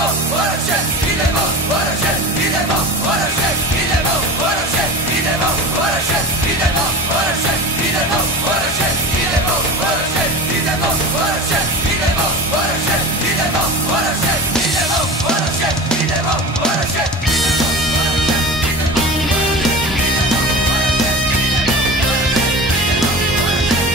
idemo, oraće, idemo, oraće, idemo, oraće.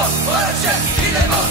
Iremos, marche, iremos.